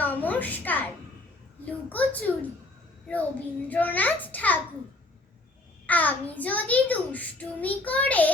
নমস্কার। লুকোচুরি, রবীন্দ্রনাথ ঠাকুর। আমি যদি দুষ্টুমি করে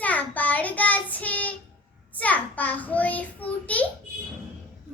চাপার গাছে চাপা হয়ে ফুটি,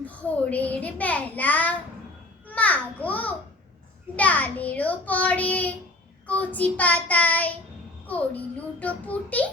ভোরের বেলা মাগো ডালের পরে কচি পাতায় করি লুটোপুটি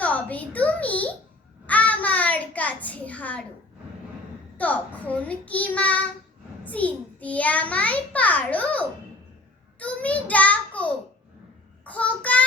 তবে তুমি আমার কাছে হারো। তখন কি মা? চিনতে আমায় পারো? তুমি ডাকো। খোকা,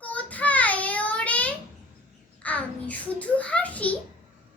কোথায় ওরে? আমি শুধু হাসি,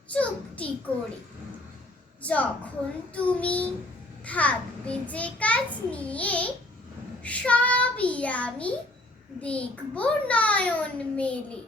চুপটি করে। যখন তুমি থাকবে যে কাজ নিয়ে, সবই আমি দেখব নয়ন মেলে।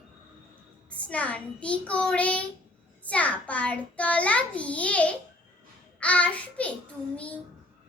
স্নানটি করে চাপার তলা দিয়ে আসবে তুমি।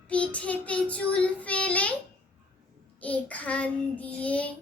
পিঠেতে চুল ফেলে এখান দিয়ে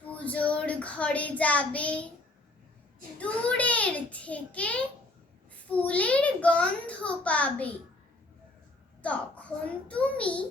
পুজোর ঘরে যাবে। দূরের থেকে ফুলের গন্ধ পাবে। তখন তুমি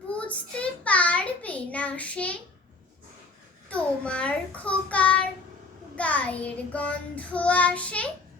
বুঝতে পারবে না সে। তোমার খোকার গায়ের গন্ধ আসে।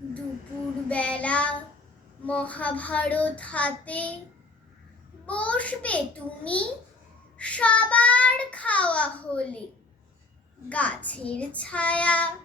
দুপুর বেলা মহাভারত হাতে বসবে তুমি সবার খাওয়া হলে। গাছের ছায়া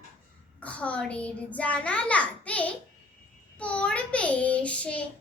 ঘরের জানালাতে পড়বে এসে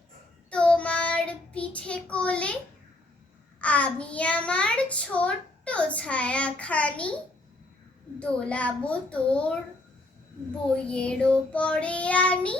তোমার পিঠে কোলে। আমি আমার ছোট্ট ছায়াখানি দোলাবো তোর বইয়ের ওপরে আনি,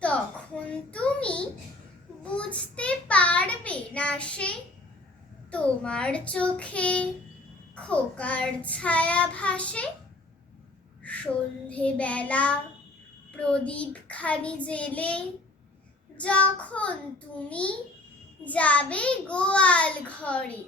তখন তুমি বুঝতে পারবে না সে। তোমার চোখে খোকার ছায়া ভাসে। সন্ধেবেলা প্রদীপ খানি জেলে, যখন তুমি যাবে গোয়াল ঘরে,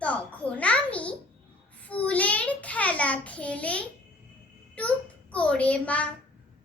তখন আমি ফুলের খেলা খেলে টুপ করে মা।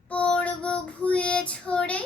পড়ব ভুয়ে ছড়ে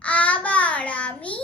আবার আমি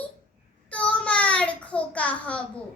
তোমার খোকা হব।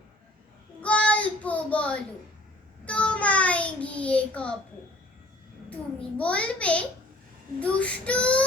গল্প বলো, তোমায় গিয়ে কপ। তুমি বলবে, দুষ্টু